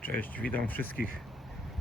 Cześć, witam wszystkich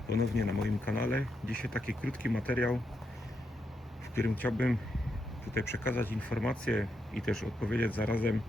ponownie na moim kanale. Dzisiaj taki krótki materiał, w którym chciałbym tutaj przekazać informacje i też odpowiedzieć zarazem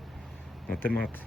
na temat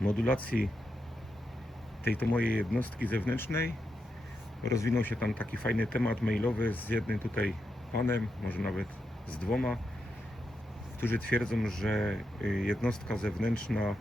modulacji tej to mojej jednostki zewnętrznej. Rozwinął się tam taki fajny temat mailowy z jednym tutaj panem, może nawet z dwoma, którzy twierdzą, że y, jednostka zewnętrzna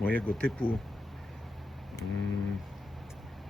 mojego typu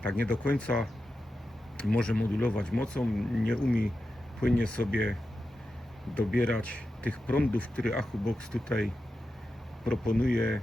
tak nie do końca może modulować mocą, nie umie płynnie sobie dobierać tych prądów, które Achubox tutaj proponuje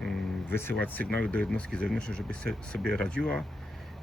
mm, wysyłać sygnały do jednostki zewnętrznej, żeby sobie radziła.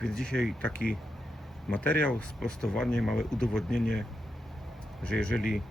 Więc dzisiaj taki materiał, sprostowanie, małe udowodnienie, że jeżeli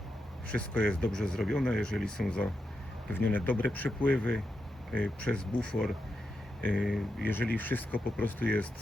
wszystko jest dobrze zrobione, jeżeli są zapewnione dobre przepływy y, przez bufor, jeżeli wszystko po prostu jest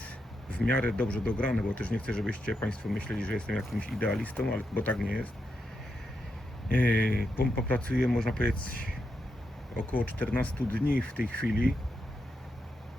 w miarę dobrze dograne, bo też nie chcę, żebyście Państwo myśleli, że jestem jakimś idealistą, ale, bo tak nie jest. Y, Pompa pracuje, można powiedzieć, około 14 dni w tej chwili.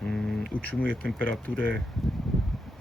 Mm, Utrzymuje temperaturę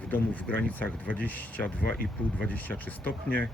w domu w granicach 22,5-23 stopnie.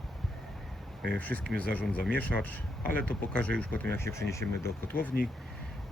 Y, Wszystkim zarządza mieszacz, ale to pokażę już potem, jak się przeniesiemy do kotłowni.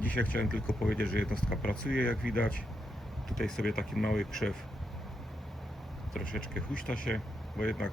Dzisiaj chciałem tylko powiedzieć, że jednostka pracuje, jak widać. Tutaj sobie taki mały krzew troszeczkę huśta się, bo jednak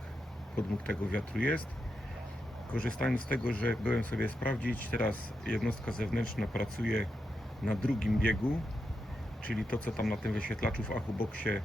podmuch tego wiatru jest. Korzystając z tego, że byłem sobie sprawdzić, teraz jednostka zewnętrzna pracuje na drugim biegu, czyli to, co tam na tym wyświetlaczu w Achuboxie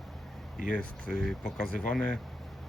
jest y, pokazywane,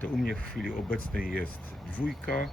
to u mnie w chwili obecnej jest dwójka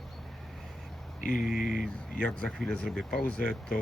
i jak za chwilę zrobię pauzę, to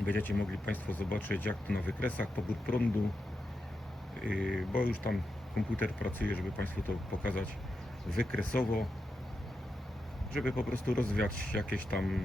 będziecie mogli Państwo zobaczyć, jak to na wykresach pobór prądu, yy, bo już tam komputer pracuje, żeby Państwu to pokazać wykresowo, żeby po prostu rozwiać jakieś tam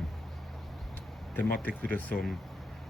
tematy, które są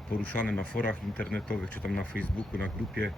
poruszane na forach internetowych, czy tam na Facebooku, na grupie,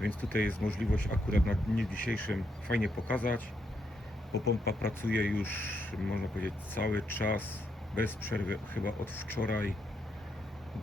więc tutaj jest możliwość akurat na dniu dzisiejszym fajnie pokazać, bo pompa pracuje już, można powiedzieć, cały czas, bez przerwy, chyba od wczoraj,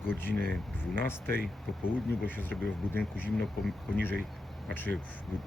godziny 12 po południu, bo się zrobiło w budynku zimno po- poniżej, znaczy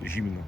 zimno,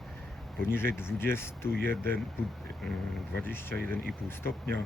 poniżej 21, pu- e, 21,5 stopnia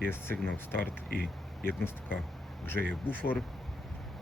jest sygnał start i jednostka grzeje bufor.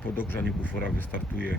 Po dogrzaniu bufora wystartuje e,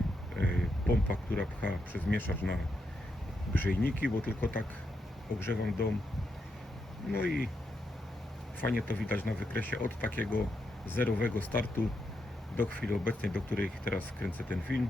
pompa, która pcha przez mieszacz na grzejniki, bo tylko tak ogrzewam dom. No i fajnie to widać na wykresie od takiego zerowego startu do chwili obecnej, do której teraz kręcę ten film.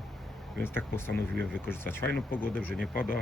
Więc tak postanowiłem wykorzystać fajną pogodę, że nie pada,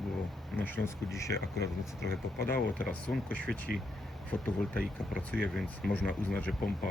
bo na Śląsku dzisiaj akurat w nocy trochę popadało, teraz słonko świeci, fotowoltaika pracuje, więc można uznać, że pompa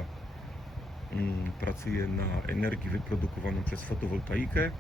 mm, pracuje na energii wyprodukowaną przez fotowoltaikę.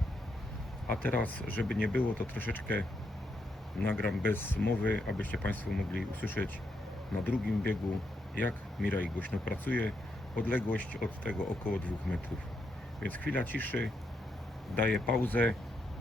A teraz, żeby nie było, to troszeczkę nagram bez mowy, abyście Państwo mogli usłyszeć na drugim biegu, jak Mirai głośno pracuje. Odległość od tego około 2 metrów. Więc chwila ciszy, daję pauzę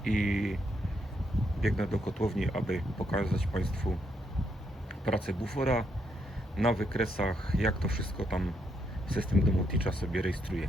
i biegnę do kotłowni, aby pokazać Państwu pracę bufora na wykresach, jak to wszystko tam system domoticza sobie rejestruje.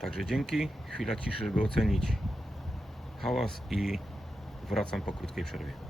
Także dzięki, chwila ciszy, żeby ocenić hałas i wracam po krótkiej przerwie.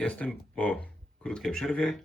Jestem po krótkiej przerwie.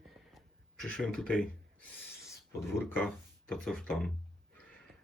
Przyszłem tutaj z podwórka. To co tam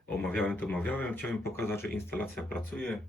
omawiałem, to omawiałem. Chciałem pokazać, że instalacja pracuje.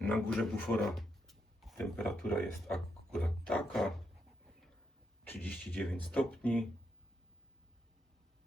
Na górze bufora temperatura jest akurat taka. 39 stopni.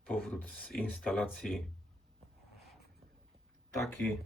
Powrót z instalacji taki.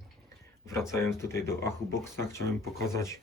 Wracając tutaj do Achuboxa, chciałem pokazać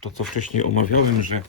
to, co wcześniej omawiałem, że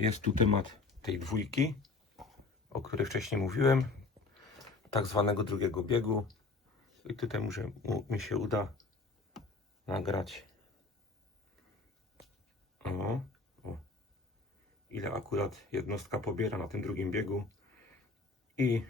jest tu temat tej dwójki, o której wcześniej mówiłem, tak zwanego drugiego biegu. I tutaj muszę, mu, mi się uda nagrać. O, o, ile akurat jednostka pobiera na tym drugim biegu. I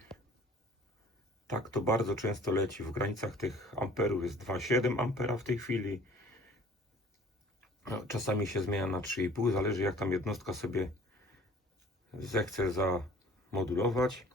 tak to bardzo często leci. W granicach tych amperów jest 2,7 ampera w tej chwili. No, Czasami się zmienia na 3,5, zależy jak tam jednostka sobie zechce zamodulować.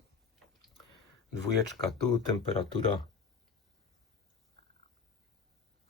Dwójeczka tu, temperatura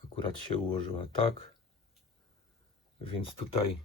akurat się ułożyła tak. Więc tutaj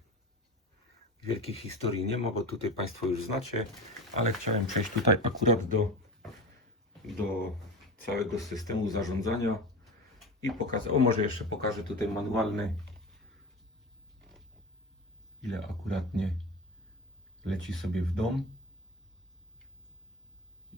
wielkich historii nie ma, bo tutaj Państwo już znacie, ale chciałem przejść tutaj akurat do, do całego systemu zarządzania i pokazać. O, może jeszcze pokażę tutaj manualny, ile akuratnie leci sobie w dom.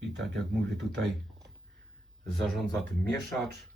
I tak jak mówię, tutaj zarządza tym mieszacz,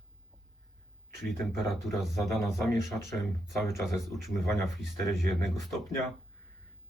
czyli temperatura zadana zamieszaczem cały czas jest utrzymywana w histerezie jednego stopnia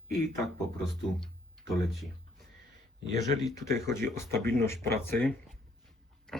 i tak po prostu to leci. Jeżeli tutaj chodzi o stabilność pracy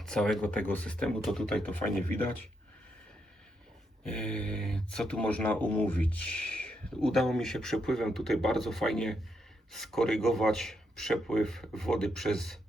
całego tego systemu, to tutaj to fajnie widać. Eee, Co tu można umówić? Udało mi się przepływem tutaj bardzo fajnie skorygować przepływ wody przez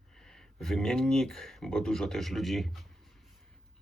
wymiennik, bo dużo też ludzi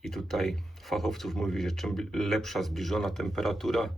i tutaj fachowców mówi, że czym lepsza zbliżona temperatura,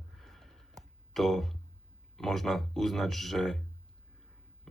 to można uznać, że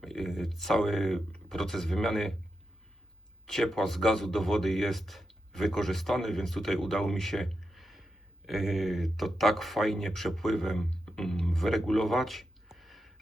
y, cały proces wymiany ciepła z gazu do wody jest wykorzystany, więc tutaj udało mi się y, to tak fajnie przepływem wyregulować.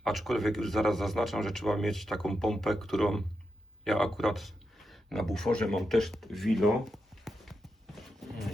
Aczkolwiek już zaraz zaznaczam, że trzeba mieć taką pompę, którą ja akurat na buforze mam też Wilo.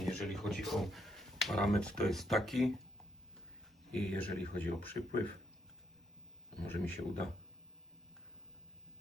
Jeżeli chodzi o parametr, to jest taki. I jeżeli chodzi o przypływ, może mi się uda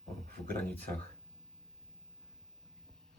o, w granicach.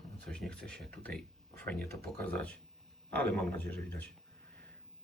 No, Coś nie chce się tutaj fajnie to pokazać, ale mam nadzieję, że widać.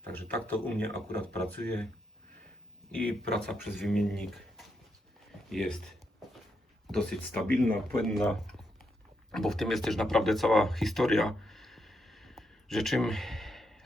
Także tak to u mnie akurat pracuje i praca przez wymiennik jest dosyć stabilna, płynna, bo w tym jest też naprawdę cała historia, że czym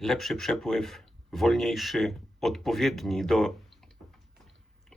lepszy przepływ, wolniejszy, odpowiedni do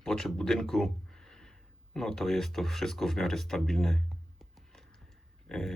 potrzeb budynku, no to jest to wszystko w miarę stabilne.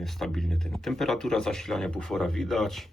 Stabilny ten. Temperatura zasilania bufora widać.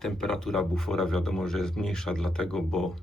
Temperatura bufora wiadomo, że jest mniejsza, dlatego, bo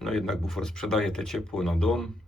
no jednak bufor sprzedaje te ciepło na dom.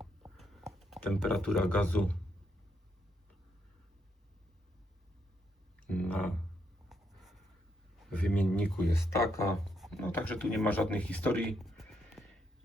Temperatura gazu na wymienniku jest taka. No także tu nie ma żadnej historii.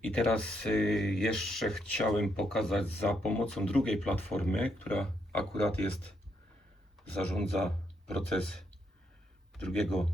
I teraz y, jeszcze chciałem pokazać za pomocą drugiej platformy, która akurat jest zarządza proces drugiego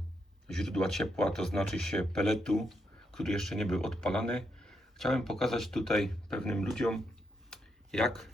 źródła ciepła, to znaczy się peletu, który jeszcze nie był odpalany. Chciałem pokazać tutaj pewnym ludziom, jak,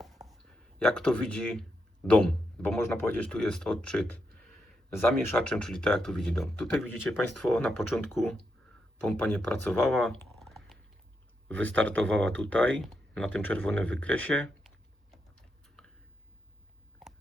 jak to widzi dom, bo można powiedzieć, tu jest odczyt zamieszaczem, czyli tak jak tu widzi dom. Tutaj widzicie Państwo na początku pompa nie pracowała, wystartowała tutaj na tym czerwonym wykresie.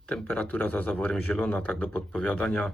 Temperatura za zaworem zielona, tak do podpowiadania.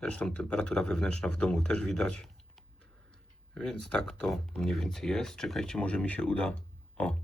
Zresztą temperatura wewnętrzna w domu też widać. Więc tak to mniej więcej jest. Czekajcie, może mi się uda. O.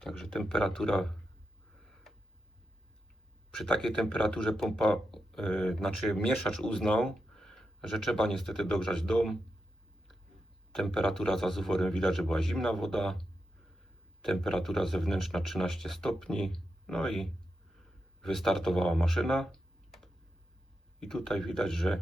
Także temperatura przy takiej temperaturze pompa, yy, znaczy mieszacz uznał, że trzeba niestety dogrzać dom. Temperatura za zuworem widać, że była zimna woda. Temperatura zewnętrzna 13 stopni. No i wystartowała maszyna. I tutaj widać, że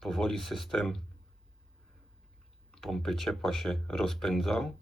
powoli system pompy ciepła się rozpędzał.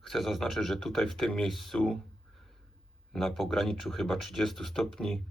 Chcę zaznaczyć, że tutaj w tym miejscu na pograniczu chyba 30 stopni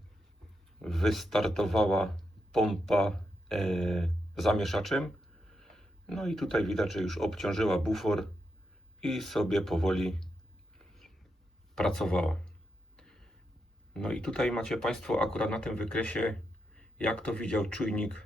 wystartowała pompa e, zamieszaczem. No i tutaj widać, że już obciążyła bufor i sobie powoli pracowała. No i tutaj macie Państwo akurat na tym wykresie, jak to widział czujnik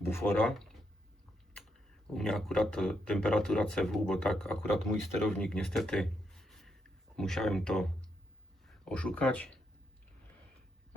bufora. U mnie akurat to temperatura CW, bo tak akurat mój sterownik niestety musiałem to oszukać.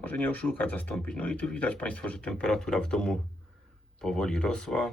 Może nie oszukać, zastąpić. No i tu widać Państwo, że temperatura w domu powoli rosła.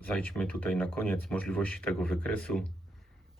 Zajdźmy tutaj na koniec możliwości tego wykresu.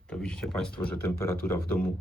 To widzicie Państwo, że temperatura w domu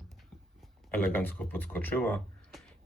elegancko podskoczyła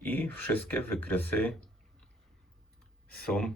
i wszystkie wykresy są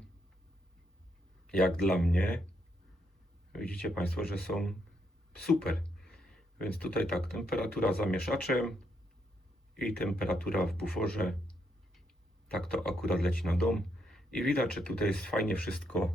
jak dla mnie widzicie Państwo, że są super. Więc tutaj tak, temperatura zamieszaczem i temperatura w buforze. Tak to akurat leci na dom. I widać, że tutaj jest fajnie wszystko.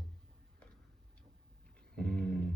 mm,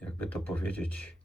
Jakby to powiedzieć.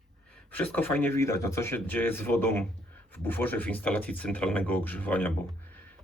Wszystko fajnie widać. No co się dzieje z wodą w buforze w instalacji centralnego ogrzewania, bo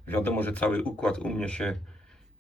wiadomo, że cały układ u mnie się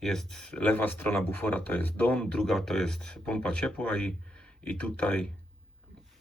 jest lewa strona bufora to jest dom, druga to jest pompa ciepła i, i tutaj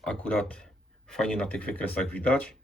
akurat fajnie na tych wykresach widać.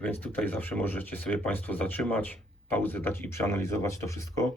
Więc tutaj zawsze możecie sobie Państwo zatrzymać, pauzę dać i przeanalizować to wszystko.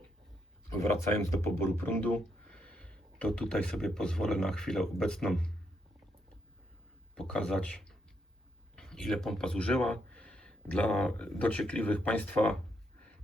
Wracając do poboru prądu, to tutaj sobie pozwolę na chwilę obecną pokazać, ile pompa zużyła. Dla dociekliwych Państwa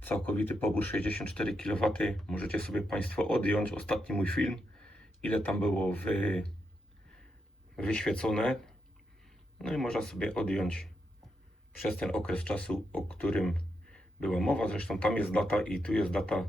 całkowity pobór 64 kW. Możecie sobie Państwo odjąć ostatni mój film, ile tam było wy, wyświecone. No i można sobie odjąć przez ten okres czasu, o którym była mowa. Zresztą tam jest data i tu jest data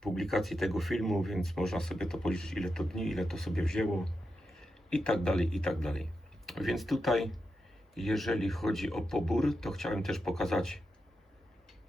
publikacji tego filmu, więc można sobie to policzyć, ile to dni, ile to sobie wzięło i tak dalej, i tak dalej. Więc tutaj, jeżeli chodzi o pobór, to chciałem też pokazać,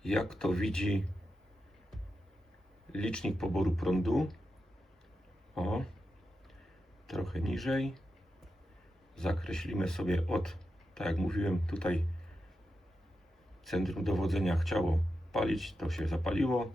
jak to widzi licznik poboru prądu. O, trochę niżej. Zakreślimy sobie od, tak jak mówiłem, tutaj centrum dowodzenia chciało palić, to się zapaliło.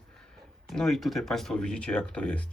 No i tutaj Państwo widzicie, jak to jest.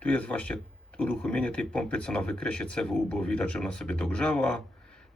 Tu jest właśnie uruchomienie tej pompy, co na wykresie CW, bo widać, że ona sobie dogrzała.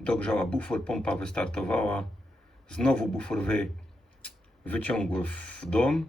Dogrzała bufor, pompa wystartowała. Znowu bufor wy, wyciągło w dom.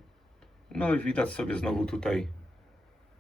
No i widać sobie znowu tutaj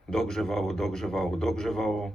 dogrzewało, dogrzewało, dogrzewało.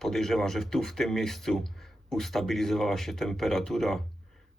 Podejrzewam, że tu w tym miejscu ustabilizowała się temperatura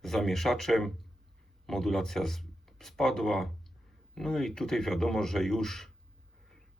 zamieszaczem. Modulacja spadła. No i tutaj wiadomo, że już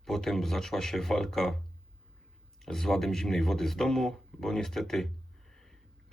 potem zaczęła się walka z ładem zimnej wody z domu, bo niestety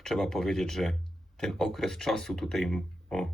trzeba powiedzieć, że ten okres czasu tutaj o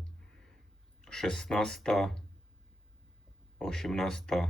16, 18,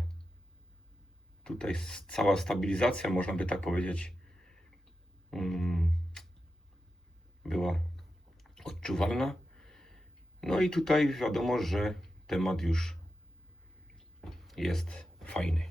tutaj cała stabilizacja, można by tak powiedzieć, mm, była odczuwalna. No i tutaj wiadomo, że temat już jest fajny.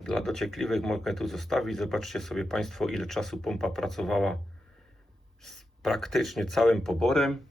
Dla dociekliwych mogę tu zostawić. Zobaczcie sobie Państwo, ile czasu pompa pracowała z praktycznie całym poborem.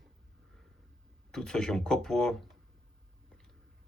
Tu coś ją kopło.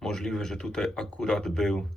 Możliwe, że tutaj akurat był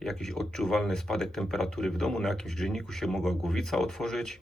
jakiś odczuwalny spadek temperatury w domu. Na jakimś grzejniku się mogła głowica otworzyć,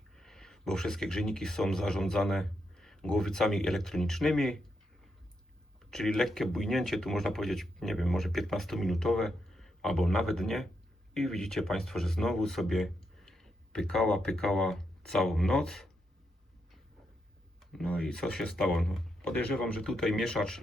bo wszystkie grzejniki są zarządzane głowicami elektronicznymi. Czyli lekkie bujnięcie, tu można powiedzieć, nie wiem, może 15-minutowe, albo nawet nie. I widzicie Państwo, że znowu sobie pykała, pykała całą noc. No i co się stało? No, podejrzewam, że tutaj mieszacz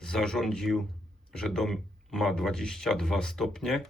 zarządził, że dom ma 22 stopnie.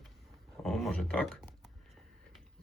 O, może tak.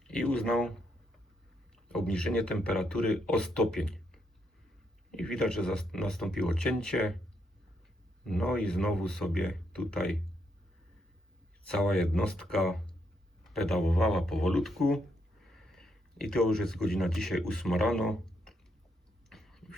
I uznał obniżenie temperatury o stopień. I widać, że nastąpiło cięcie. No i znowu sobie tutaj cała jednostka pedałowała powolutku. I to już jest godzina dzisiaj 8 rano.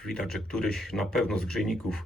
Widać, że któryś na pewno z grzejników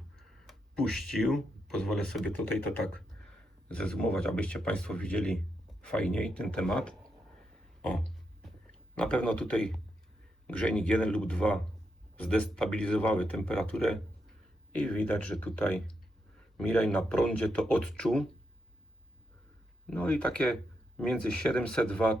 puścił. Pozwolę sobie tutaj to tak zezumować, abyście Państwo widzieli fajniej ten temat. O, na pewno tutaj grzejnik 1 lub 2 zdestabilizowały temperaturę i widać, że tutaj Miraj na prądzie to odczuł. No i takie między 700 W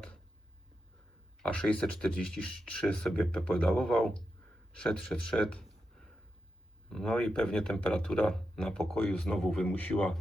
a 643 sobie pedałował. Szedł, szedł, szedł. No i pewnie temperatura na pokoju znowu wymusiła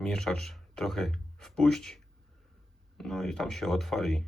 mieszacz trochę wpuść. No i tam się otwarł i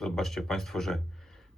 zobaczcie Państwo, że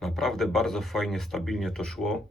naprawdę bardzo fajnie, stabilnie to szło.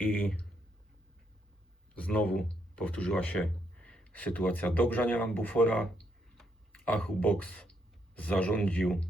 I znowu powtórzyła się sytuacja dogrzania bufora. Achubox zarządził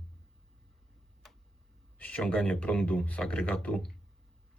ściąganie prądu z agregatu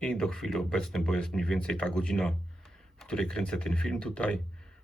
i do chwili obecnej, bo jest mniej więcej ta godzina, w której kręcę ten film tutaj,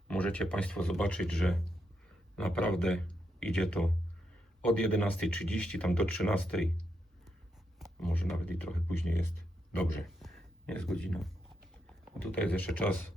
możecie Państwo zobaczyć, że naprawdę idzie to od 11.30 tam do 13.00 Może nawet i trochę później jest. Dobrze. Jest godzina. A tutaj jest jeszcze czas.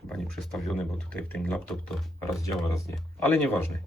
Chyba nie przestawiony, bo tutaj w ten laptop to raz działa, raz nie. Ale nieważne.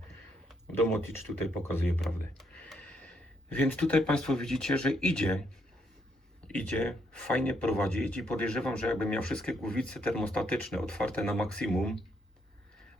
Domoticz tutaj pokazuje prawdę. Więc tutaj Państwo widzicie, że idzie. Idzie, fajnie prowadzi i podejrzewam, że jakbym miał wszystkie głowice termostatyczne otwarte na maksimum,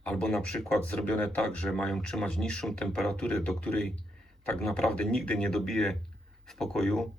albo na przykład zrobione tak, że mają trzymać niższą temperaturę, do której tak naprawdę nigdy nie dobije w pokoju,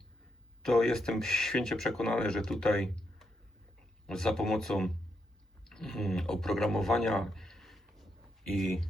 to jestem święcie przekonany, że tutaj za pomocą mm, oprogramowania i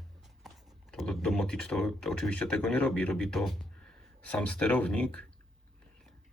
to do- Domoticz to, to oczywiście tego nie robi, robi to sam sterownik.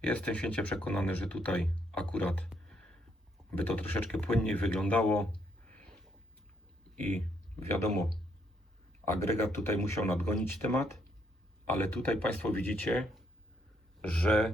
Jestem święcie przekonany, że tutaj akurat by to troszeczkę płynniej wyglądało i wiadomo, agregat tutaj musiał nadgonić temat, ale tutaj Państwo widzicie, że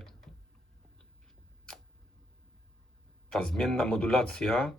ta zmienna modulacja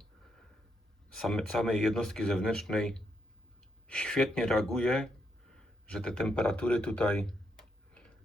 same, samej jednostki zewnętrznej świetnie reaguje, że te temperatury tutaj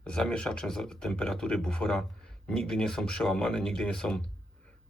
zamieszaczem za- temperatury bufora nigdy nie są przełamane, nigdy nie są,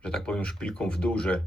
że tak powiem, szpilką w dół, że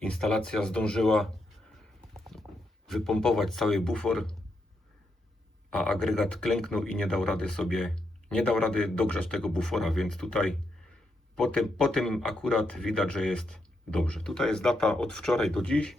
instalacja zdążyła wypompować cały bufor, a agregat klęknął i nie dał rady sobie, nie dał rady dogrzać tego bufora, więc tutaj po tym, po tym akurat widać, że jest dobrze. Tutaj jest data od wczoraj do dziś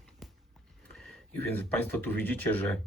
i więc Państwo tu widzicie, że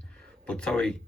po całej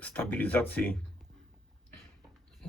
stabilizacji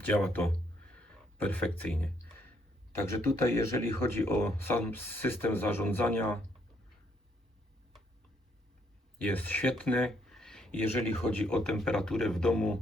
działa to perfekcyjnie. Także tutaj, jeżeli chodzi o sam system zarządzania, jest świetny. Jeżeli chodzi o temperaturę w domu,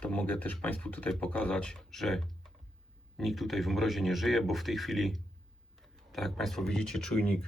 to mogę też Państwu tutaj pokazać, że nikt tutaj w mrozie nie żyje, bo w tej chwili, tak jak Państwo widzicie, czujnik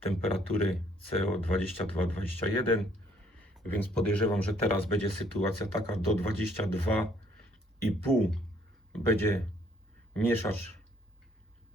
temperatury CO22-21, więc podejrzewam, że teraz będzie sytuacja taka do 22,5 będzie mieszacz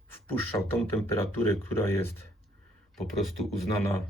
wpuszczał tą temperaturę, która jest po prostu uznana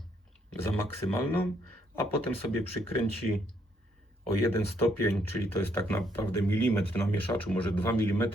za maksymalną, a potem sobie przykręci o 1 stopień, czyli to jest tak naprawdę milimetr na mieszaczu, może 2 mm,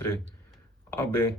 aby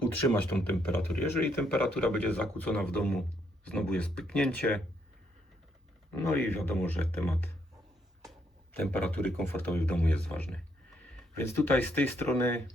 utrzymać tą temperaturę. Jeżeli temperatura będzie zakłócona w domu, znowu jest pyknięcie. No i wiadomo, że temat temperatury komfortowej w domu jest ważny. Więc tutaj z tej strony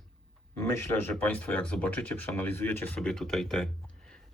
myślę, że Państwo jak zobaczycie, przeanalizujecie sobie tutaj te,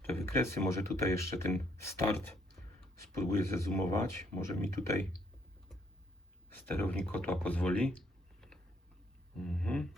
te wykresy, może tutaj jeszcze ten start spróbuję zezumować. Może mi tutaj sterownik kotła pozwoli. Mhm.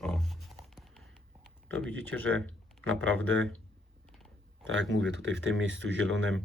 O. To widzicie, że naprawdę, tak jak mówię, tutaj w tym miejscu zielonym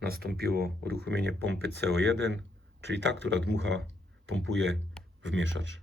nastąpiło uruchomienie pompy CO1, czyli ta, która dmucha, pompuje w mieszacz.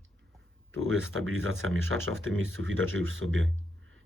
Tu jest stabilizacja mieszacza. W tym miejscu widać, że już sobie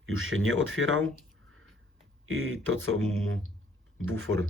już się nie otwierał. I to, co mu bufor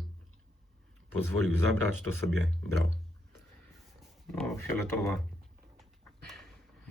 pozwolił zabrać, to sobie brał. No, fioletowa.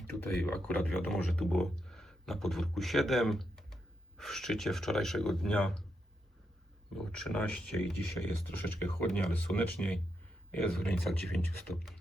Tutaj akurat wiadomo, że tu było na podwórku 7. W szczycie wczorajszego dnia było 13 i dzisiaj jest troszeczkę chłodniej, ale słoneczniej. Jest w granicach 9 stopni.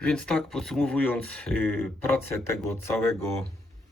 Więc tak podsumowując yy, pracę tego całego,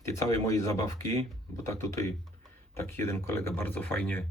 tej całej mojej zabawki, bo tak tutaj taki jeden kolega bardzo fajnie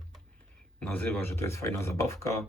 nazywa, że to jest fajna zabawka.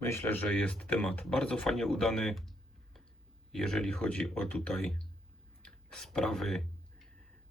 Myślę, że jest temat bardzo fajnie udany. Jeżeli chodzi o tutaj sprawy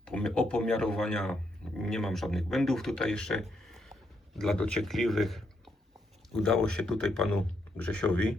pomi- opomiarowania, nie mam żadnych błędów. Tutaj jeszcze dla dociekliwych udało się tutaj panu Grzesiowi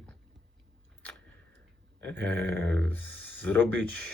e, zrobić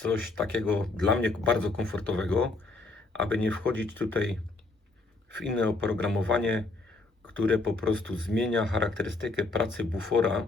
coś takiego dla mnie bardzo komfortowego, aby nie wchodzić tutaj w inne oprogramowanie, które po prostu zmienia charakterystykę pracy bufora,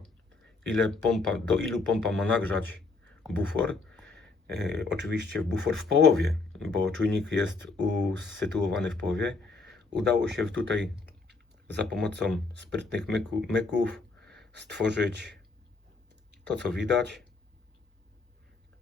ile pompa, do ilu pompa ma nagrzać bufor. E, oczywiście bufor w połowie, bo czujnik jest usytuowany w połowie. Udało się tutaj za pomocą sprytnych myku, myków stworzyć to, co widać.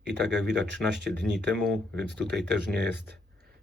I tak jak widać 13 dni temu, więc tutaj też nie jest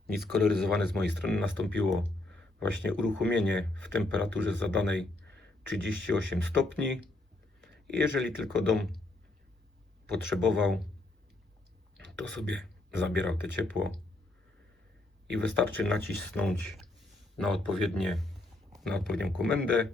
nic koloryzowane z mojej strony, nastąpiło właśnie uruchomienie w temperaturze zadanej 38 stopni. I jeżeli tylko dom potrzebował, to sobie zabierał te ciepło i wystarczy nacisnąć na odpowiednie, na odpowiednią komendę.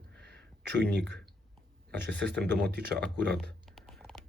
Czujnik, znaczy system domoticza akurat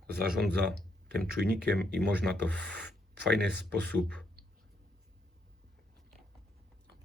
zarządza tym czujnikiem i można to w fajny sposób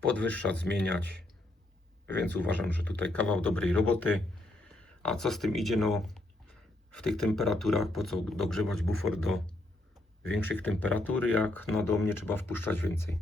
podwyższać, zmieniać. Więc uważam, że tutaj kawał dobrej roboty. A co z tym idzie? No, w tych temperaturach, po co dogrzewać bufor do większych temperatur, jak no do mnie trzeba wpuszczać więcej.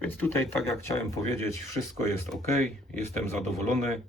Więc tutaj, tak jak chciałem powiedzieć, wszystko jest ok, jestem zadowolony.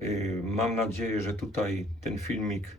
Yy, Mam nadzieję, że tutaj ten filmik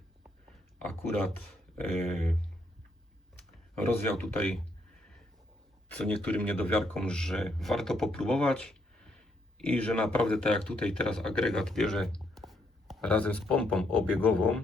akurat yy, rozwiał tutaj co niektórym niedowiarkom, że warto popróbować i że naprawdę tak jak tutaj teraz agregat bierze razem z pompą obiegową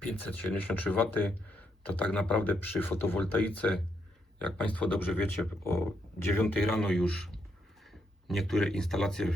573 W, to tak naprawdę przy fotowoltaice, jak Państwo dobrze wiecie, o 9 rano już niektóre instalacje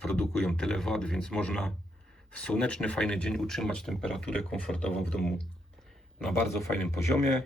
produkują tyle wad, więc można w słoneczny, fajny dzień utrzymać temperaturę komfortową w domu na bardzo fajnym poziomie.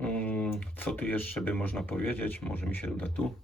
Mm, Co tu jeszcze by można powiedzieć? Może mi się uda tu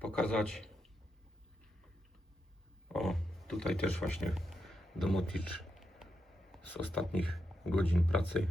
pokazać. O, tutaj też właśnie domoticz z ostatnich godzin pracy.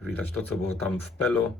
Widać to, co było tam w Pelo,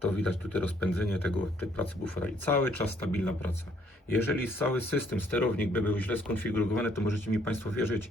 to widać tutaj rozpędzenie tego, tej pracy bufora i cały czas stabilna praca. Jeżeli cały system, sterownik by był źle skonfigurowany, to możecie mi Państwo wierzyć,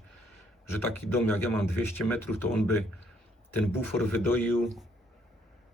że taki dom, jak ja mam 200 metrów, to on by ten bufor wydoił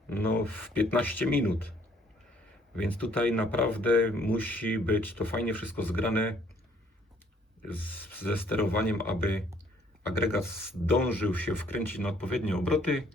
no, w 15 minut. Więc tutaj naprawdę musi być to fajnie wszystko zgrane z, ze sterowaniem, aby agregat zdążył się wkręcić na odpowiednie obroty,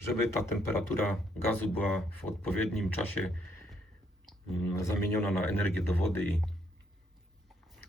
żeby ta temperatura gazu była w odpowiednim czasie mm, zamieniona na energię do wody i,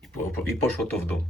i, po, i poszło to w dom.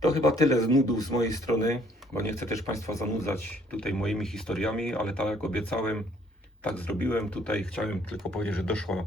To chyba tyle z nudów z mojej strony, bo nie chcę też Państwa zanudzać tutaj moimi historiami, ale tak jak obiecałem, tak zrobiłem. Tutaj chciałem tylko powiedzieć, że doszła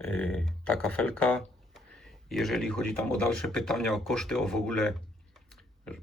yy, ta kafelka. Jeżeli chodzi tam o dalsze pytania, o koszty, o w ogóle,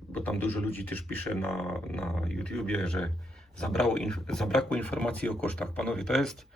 bo tam dużo ludzi też pisze na, na YouTubie, że zabrało inf- zabrakło informacji o kosztach. Panowie, to jest,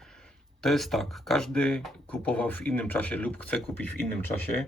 to jest tak, każdy kupował w innym czasie lub chce kupić w innym czasie.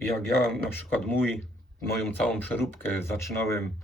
Jak ja na przykład mój, moją całą przeróbkę zaczynałem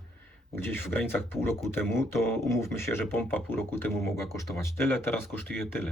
gdzieś w granicach pół roku temu, to umówmy się, że pompa pół roku temu mogła kosztować tyle, teraz kosztuje tyle.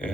E,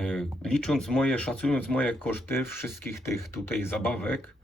Licząc moje, szacując moje koszty wszystkich tych tutaj zabawek,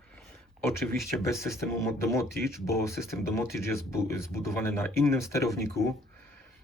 oczywiście bez systemu Mo- Domotic, bo system Domotic jest bu- zbudowany na innym sterowniku,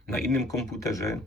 na innym komputerze,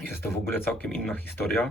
jest to w ogóle całkiem inna historia,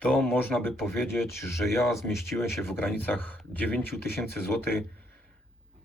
to można by powiedzieć, że ja zmieściłem się w granicach 9000 zł,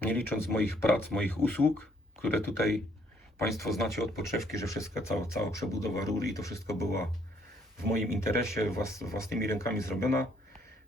nie licząc moich prac, moich usług, które tutaj Państwo znacie od podszewki, że wszystko, cała, cała przebudowa rury i to wszystko była w moim interesie, włas, własnymi rękami zrobiona.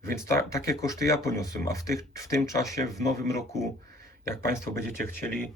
Więc ta, takie koszty ja poniosłem, a w, tych, w tym czasie, w nowym roku, jak Państwo będziecie chcieli,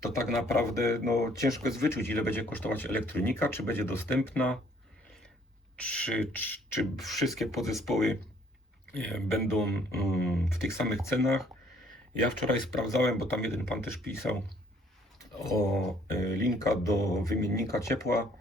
to tak naprawdę no, ciężko jest wyczuć, ile będzie kosztować elektronika, czy będzie dostępna, czy, czy, czy wszystkie podzespoły e, będą mm, w tych samych cenach. Ja wczoraj sprawdzałem, bo tam jeden pan też pisał o e, linka do wymiennika ciepła,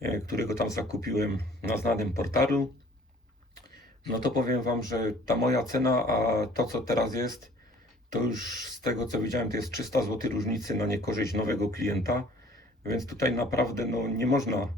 e, którego tam zakupiłem na znanym portalu. No to powiem Wam, że ta moja cena, a to co teraz jest, to już z tego co widziałem, to jest 300 zł różnicy na niekorzyść nowego klienta. Więc tutaj naprawdę no, nie można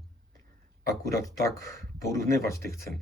akurat tak porównywać tych cen.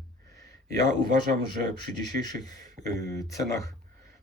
Ja uważam, że przy dzisiejszych y, cenach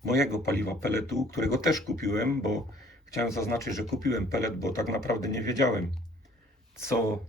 mojego paliwa peletu, którego też kupiłem, bo chciałem zaznaczyć, że kupiłem pelet, bo tak naprawdę nie wiedziałem, co,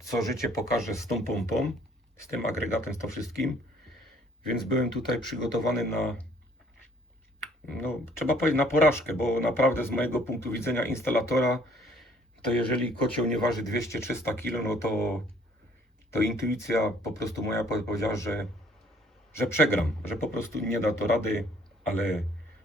co życie pokaże z tą pompą, z tym agregatem, z to wszystkim. Więc byłem tutaj przygotowany na, no, trzeba powiedzieć, na porażkę, bo naprawdę z mojego punktu widzenia instalatora, to jeżeli kocioł nie waży 200-300 kg, no to, to intuicja po prostu moja powiedziała, że, że przegram, że po prostu nie da to rady, ale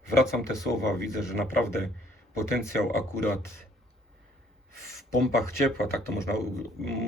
wracam te słowa, widzę, że naprawdę potencjał akurat w pompach ciepła, tak to można,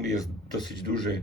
jest dosyć duży.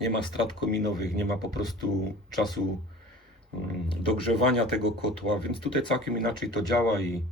Nie ma strat kominowych, nie ma po prostu czasu dogrzewania tego kotła, więc tutaj całkiem inaczej to działa i,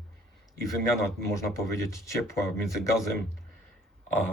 i wymiana, można powiedzieć, ciepła między gazem a,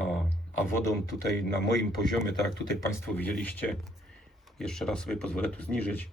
a wodą tutaj na moim poziomie, tak jak tutaj Państwo widzieliście, jeszcze raz sobie pozwolę tu zniżyć,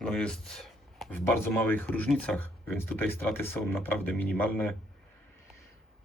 no jest w bardzo małych różnicach, więc tutaj straty są naprawdę minimalne.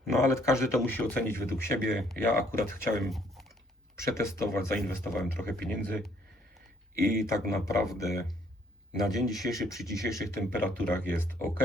No ale każdy to musi ocenić według siebie. Ja akurat chciałem przetestować, zainwestowałem trochę pieniędzy i tak naprawdę na dzień dzisiejszy, przy dzisiejszych temperaturach jest ok.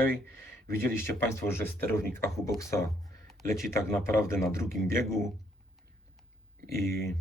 Widzieliście Państwo, że sterownik Achuboxa leci tak naprawdę na drugim biegu i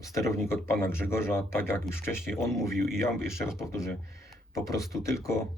sterownik od Pana Grzegorza, tak jak już wcześniej on mówił i ja jeszcze raz powtórzę, po prostu tylko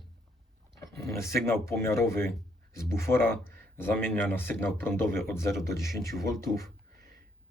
sygnał pomiarowy z bufora zamienia na sygnał prądowy od 0 do 10 V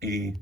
i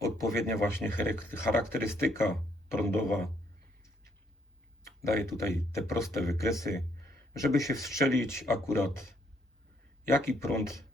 odpowiednia właśnie charak- charakterystyka prądowa daje tutaj te proste wykresy, żeby się wstrzelić akurat jaki prąd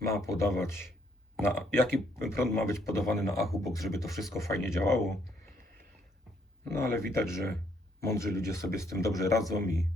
ma podawać, na, jaki prąd ma być podawany na Achubox, żeby to wszystko fajnie działało. No ale widać, że mądrzy ludzie sobie z tym dobrze radzą i,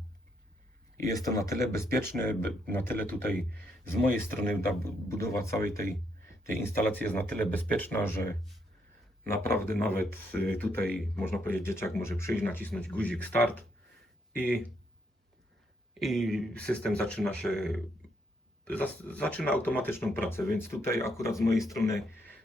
i jest to na tyle bezpieczne, na tyle tutaj z mojej strony ta bu- budowa całej tej, tej instalacji jest na tyle bezpieczna, że naprawdę nawet y, tutaj można powiedzieć dzieciak może przyjść, nacisnąć guzik start i, i system zaczyna się zaczyna automatyczną pracę, więc tutaj akurat z mojej strony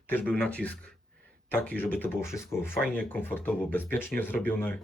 też był nacisk taki, żeby to było wszystko fajnie, komfortowo, bezpiecznie zrobione,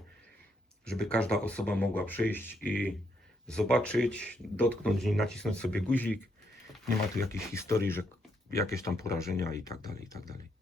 żeby każda osoba mogła przyjść i zobaczyć, dotknąć i nacisnąć sobie guzik. Nie ma tu jakiejś historii, że jakieś tam porażenia i tak dalej, i tak dalej.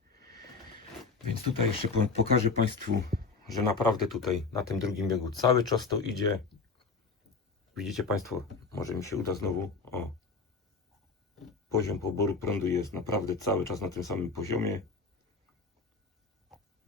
Więc tutaj jeszcze po- pokażę Państwu, że naprawdę tutaj na tym drugim biegu cały czas to idzie. Widzicie Państwo, może mi się uda znowu. O, poziom poboru prądu jest naprawdę cały czas na tym samym poziomie.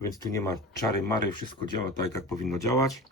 Więc tu nie ma czary mary, wszystko działa tak jak powinno działać.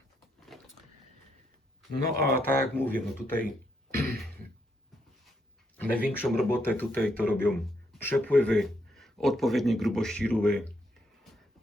No a tak jak mówię, no tutaj największą robotę tutaj to robią przepływy, odpowiednie grubości rury.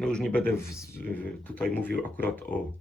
No już nie będę w, tutaj mówił akurat o,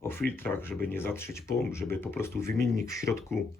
o filtrach, żeby nie zatrzeć pomp, żeby po prostu wymiennik w środku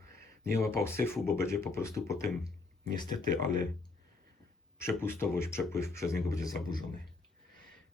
nie łapał syfu, bo będzie po prostu potem niestety, ale przepustowość, przepływ przez niego będzie zaburzony.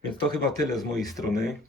Więc to chyba tyle z mojej strony.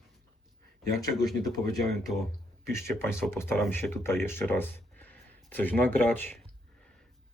Jak czegoś nie dopowiedziałem, to piszcie Państwo, postaram się tutaj jeszcze raz coś nagrać.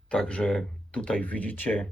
Także tutaj widzicie,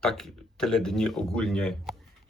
tak tyle dni ogólnie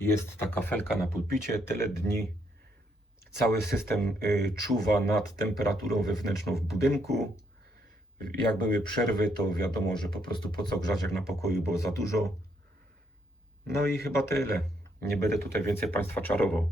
jest ta kafelka na pulpicie, tyle dni cały system y, czuwa nad temperaturą wewnętrzną w budynku. Jak były przerwy, to wiadomo, że po prostu po co grzać jak na pokoju było za dużo. No i chyba tyle. Nie będę tutaj więcej Państwa czarował.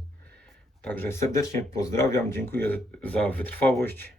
Także serdecznie pozdrawiam, dziękuję za wytrwałość,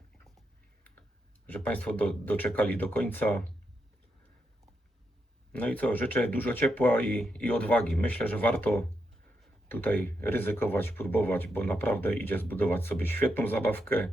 że Państwo do, doczekali do końca. No i co, życzę dużo ciepła i, i odwagi. Myślę, że warto tutaj ryzykować, próbować, bo naprawdę idzie zbudować sobie świetną zabawkę,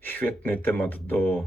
świetny temat do,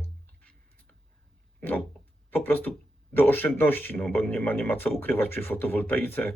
no po prostu do oszczędności, no bo nie ma, nie ma co ukrywać przy fotowoltaice,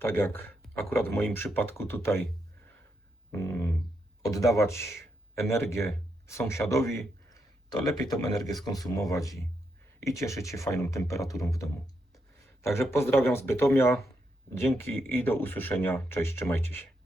tak jak akurat w moim przypadku tutaj mm, oddawać energię sąsiadowi, to lepiej tą energię skonsumować i, i cieszyć się fajną temperaturą w domu. Także pozdrawiam z Bytomia, dzięki i do usłyszenia. Cześć, trzymajcie się.